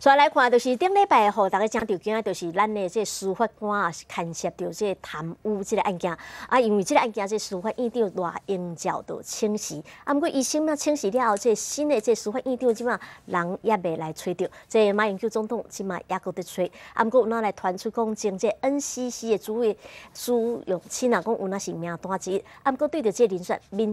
所以来看，就是顶礼拜吼，大家真着惊，就是咱的这司法官啊，牵涉到这贪污这个案件啊。因为这个案件，这司法院长赖英照都清洗，啊，不过医生嘛清洗了后，这新的这司法院长即嘛人也未来找着。这马英九总统即嘛也搁在找，啊，不过有哪来传出讲，前这 NCC 的主委苏永清啊，讲有哪是名单之一，啊，不过对着这人选，民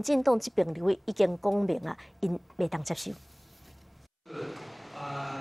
进党这边认为已经讲明啊，因未当接受。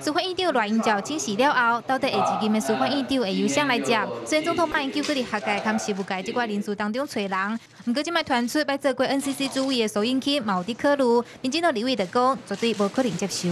司法院长赖英照请示了后，到底下一任的司法院长会由谁来接？虽然总统马英九搁伫学界、跟事务界这块人数当中找人，不过今卖传出要做过 NCC 主委的苏永清，冇伫考虑，民进党立委就讲绝对无可能接受。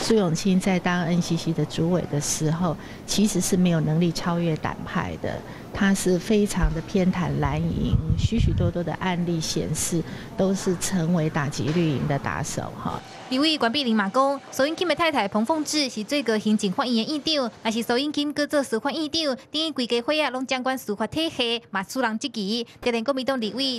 苏永清在当 NCC 的主委的时候，其实是没有能力超越党派的。他是非常的偏袒蓝营，许许多多的案例显示，都是成为打击绿营的打手哈。李伟关闭林马公，苏英金的太太彭凤芝是最高行政法院院长，也是苏英金搁做司法院长，等于规家伙啊，拢掌管司法体系，嘛出人质疑。就连国民党李伟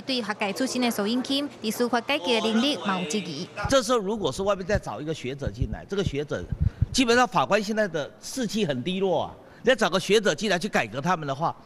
对学界出身的苏英金，对司法改革的能力嘛有质疑。这时候如果是外面再找一个学者进来，这个学者基本上法官现在的士气很低落啊，要找个学者进来去改革他们的话。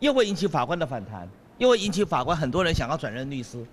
又会引起法官的反弹，又会引起法官很多人想要转任律师，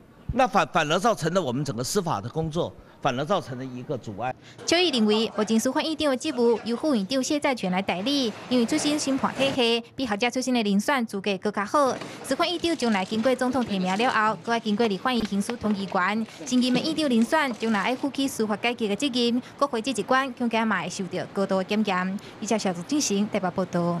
那反反而造成了我们整个司法的工作，反而造成了一个阻碍。邱毅认为，目前司法院长的职务由副院长谢在权来代理，因为出身新判体系，比学者出身的人选资格更加好。司法院长将来经过总统提名了后，搁要经过立法院刑事统议官，新任的院长人选将来要负起司法改革的责任，国会这一关恐怕嘛会受到高度的检验。以下小组进行台北报道。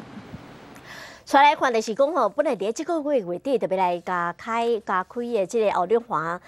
再来看的是讲吼，本来伫即个月月底特别来加开加开的这个奥利华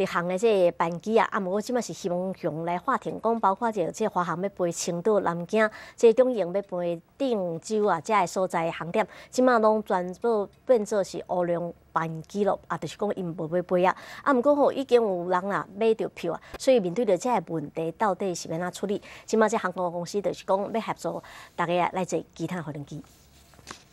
伫行的即个班机啊，啊，毋过即马是希望向来法庭讲，包括着即个华航要飞青岛、南京，即中营要飞郑州啊，遮个所在航点，即马拢全部变做是乌龙班机咯，啊，就是讲因无要飞啊，啊，毋过吼已经有人啊买着票啊，所以面对着即个问题，到底是要哪处理？即马即航空公司就是讲要合作，大家来坐其他飞机。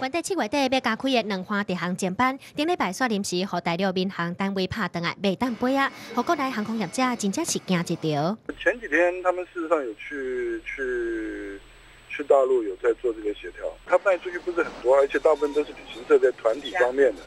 原在七月底要加开的两花直航航班，顶礼拜煞临时和大陆民航单位拍登来，未当飞啊！和国内航空业者真正是惊一条。前几天他们事实上有去去去大陆有在做这个协调，他卖出去不是很多，而且大部分都是旅行社在团体方面的。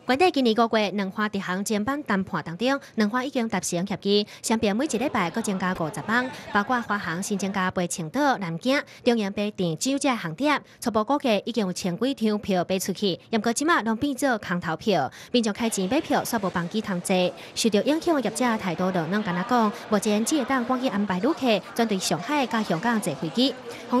原在今年五月，两花直航前班谈判当中，两花已经达成协议，相比每一礼拜各增加五十班，包括华航新增加飞青岛、南京、中央飞郑州这航点，初步估计已经有千几张票卖出去，不过即马拢变做空头票，民众开钱买票煞无帮机通坐，受到影响的业者态度就拢敢若讲，目前只会当赶紧安排旅客针对上海加香港坐飞机。红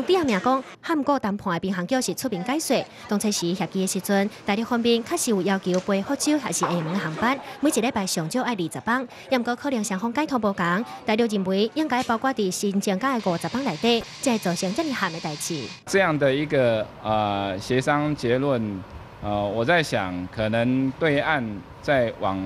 底下名讲，韩国谈判的民航局是出面解说，当初时协议的时阵，大陆方面确实有要求福州还是厦门航班，每一礼拜上少爱二十班，不过可能双方解读无同，大陆认为应该包括伫新增加的五十班内底，才造成这么罕的代志。这样的一个呃协商结论，呃，我在想，可能对岸在往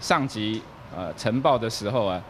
上级呃呈报的时候啊。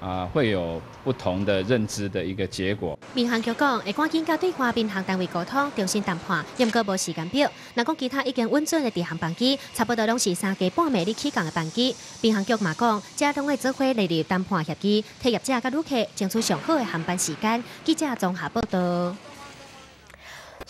啊，会有不同的认知的一个结果。民航局讲会赶紧甲对华民航单位沟通，重新谈判，严格无时间表。若讲其他已经稳准的直航班机，差不多拢是三更半暝里起降的班机。民航局嘛讲，这拢会做伙列入谈判协议，替业者甲旅客争取上好的航班时间。记者综合报道。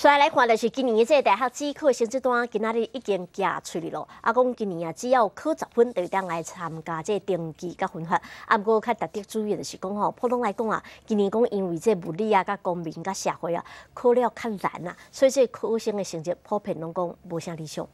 所以来看，就是今年的这个大学指考成绩单，今仔日已经寄出去了。啊，讲今年啊，只要考十分，就当来参加这登记甲分发。啊，不过较特别注意的是讲吼，普通来讲啊，今年讲因为这物理啊、甲公民、甲社会啊，考了较难啊，所以这考生的成绩普遍拢讲无啥理想。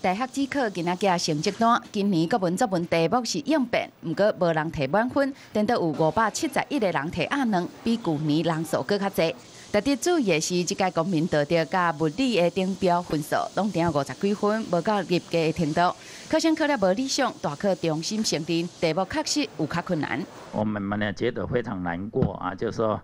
大学指考今仔寄成绩单，今年国文作文题目是应变，毋过无人提满分，但都有五百七十一个人提压两，比去年人数搁较侪。特别注意的是，即届公民得到甲物理的顶标分数，拢定五十几分，无到入格的程度。考生考了无理想，大可重新审定，题目确实有较困难。我们呢觉得非常难过啊，就是说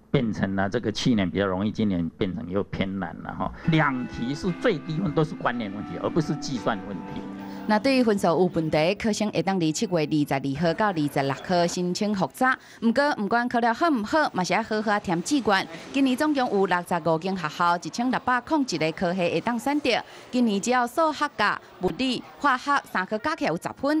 变成了这个去年比较容易，今年变成又偏难了哈。两题是最低分，都是观念问题，而不是计算问题。那对于分数有问题，考生会当伫七月二十二号到二十六号申请复查。毋过，毋管考了好毋好，嘛是要好好填志愿。今年总共有六十五间学校，一千六百空一个科系会当选择。今年只要数学加物理、化学三科加起来有十分，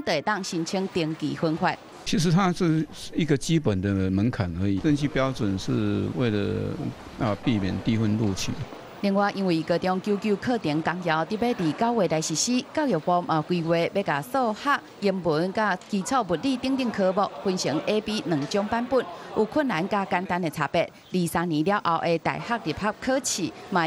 就会当申请登记分发。其实它是一个基本的门槛而已，登记标准是为了啊避免低分录取。另外，因为高中九九课程纲要伫要伫九月来实施，教育部嘛规划要甲数学、英文、甲基础物理等等科目分成 A、B 两种版本，有困难甲简单的差别。二三年了后的大学入学考试，嘛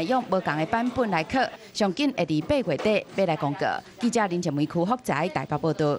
用无同的版本来考，上紧会伫八月底要来公告。记者林建梅、区福仔台北报道。